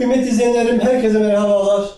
Kıymetli izleyenlerim herkese merhabalar.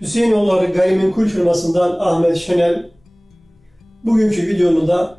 Hüseyin Yolları Gayrimenkul firmasından Ahmet Şenel. Bugünkü videomda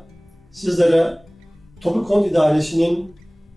sizlere Toplu Konut İdaresi'nin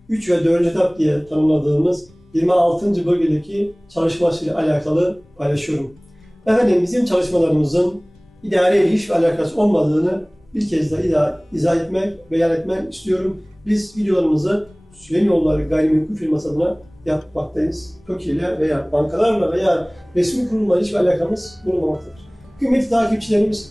3 ve 4. etap diye tanımladığımız 26. bölgedeki çalışmasıyla alakalı paylaşıyorum. Efendim bizim çalışmalarımızın idare iş ve alakası olmadığını bir kez daha izah, etmek, beyan etmek istiyorum. Biz videolarımızı Hüseyin Yolları Gayrimenkul firması adına yapmaktayız. TOKİ ile veya bankalarla veya resmi kurumla hiçbir alakamız bulunmamaktadır. Kıymetli takipçilerimiz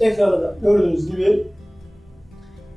ekranda da gördüğünüz gibi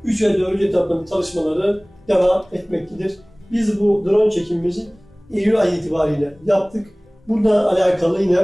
3 ve 4. etapın çalışmaları devam etmektedir. Biz bu drone çekimimizi Eylül ayı itibariyle yaptık. Bununla alakalı yine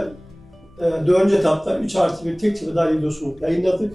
e, 4. etapta 3 artı 1 tek cephe daire videosunu yayınladık.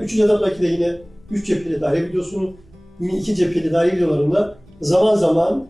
3. etaptaki de yine 3 cepheli daire videosunu, yine 2 cepheli daire videolarında zaman zaman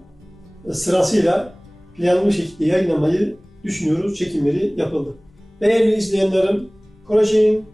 sırasıyla planlı şekilde yayınlamayı düşünüyoruz. Çekimleri yapıldı. Değerli izleyenlerim, projenin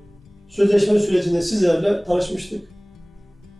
sözleşme sürecinde sizlerle tanışmıştık.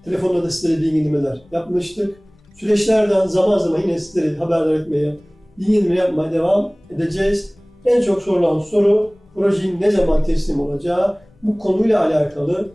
Telefonla da sizlere bilgilendirmeler yapmıştık. Süreçlerden zaman zaman yine sizleri haberdar etmeye, bilgilendirme yapmaya devam edeceğiz. En çok sorulan soru projenin ne zaman teslim olacağı, bu konuyla alakalı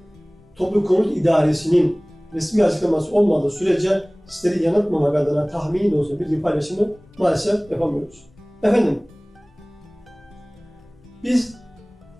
Toplu Konut İdaresi'nin resmi açıklaması olmadığı sürece sizleri yanıltmamak adına tahmini de olsa bilgi paylaşımı maalesef yapamıyoruz. Efendim, biz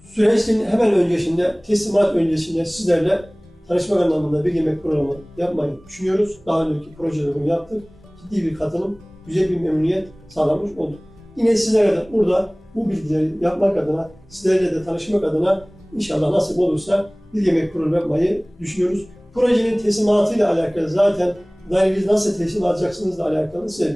sürecin hemen öncesinde, teslimat öncesinde sizlerle tanışmak anlamında bir yemek programı yapmayı düşünüyoruz. Daha önceki projede bunu yaptık. Ciddi bir katılım, güzel bir memnuniyet sağlamış olduk. Yine sizlere de burada bu bilgileri yapmak adına, sizlerle de tanışmak adına inşallah nasip olursa bir yemek programı yapmayı düşünüyoruz. Projenin teslimatıyla alakalı zaten dairenizi nasıl teslim alacaksınızla alakalı size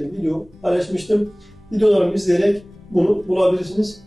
bir video paylaşmıştım. Videolarımı izleyerek bunu bulabilirsiniz.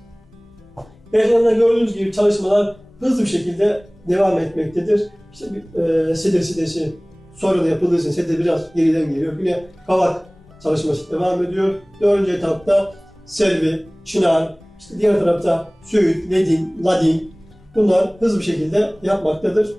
Ekranda gördüğünüz gibi çalışmalar hızlı bir şekilde devam etmektedir. İşte bir e, sedir sitesi sonra da yapıldığı için sedir biraz geriden geliyor. Yine kavak çalışması devam ediyor. Dördüncü etapta Selvi, Çınar, işte diğer tarafta Söğüt, Ledin, Ladin bunlar hızlı bir şekilde yapmaktadır.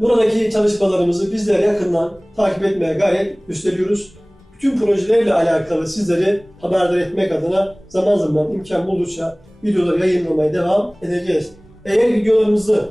Buradaki çalışmalarımızı bizler yakından takip etmeye gayret gösteriyoruz. Bütün projelerle alakalı sizleri haberdar etmek adına zaman zaman imkan buldukça videoları yayınlamaya devam edeceğiz. Eğer videolarımızı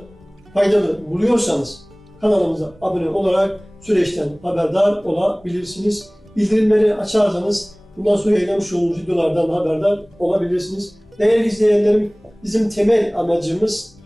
faydalı buluyorsanız kanalımıza abone olarak süreçten haberdar olabilirsiniz. Bildirimleri açarsanız bundan sonra yayınlamış olduğumuz videolardan haberdar olabilirsiniz. Değerli izleyenlerim, bizim temel amacımız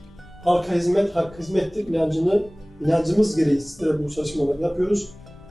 halka hizmet, hak hizmettir inancını, inancımız gereği sizlere bu çalışmaları yapıyoruz.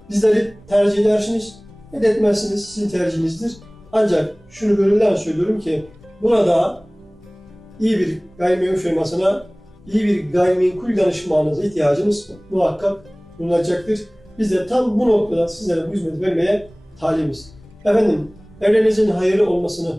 Bizleri tercih edersiniz, etmezsiniz, sizin tercihinizdir. Ancak şunu gönülden söylüyorum ki burada iyi bir gayrimenkul firmasına, iyi bir gayrimenkul danışmanınıza ihtiyacımız muhakkak bulunacaktır. Biz de tam bu noktada sizlere bu hizmeti vermeye talibiz. Efendim, evlerinizin hayırlı olmasını,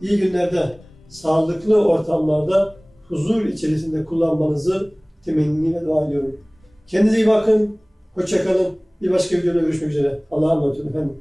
iyi günlerde, sağlıklı ortamlarda, huzur içerisinde kullanmanızı temenniyle dua ediyorum. Kendinize iyi bakın, hoşça kalın. Bir başka videoda görüşmek üzere. Allah'a emanet olun efendim.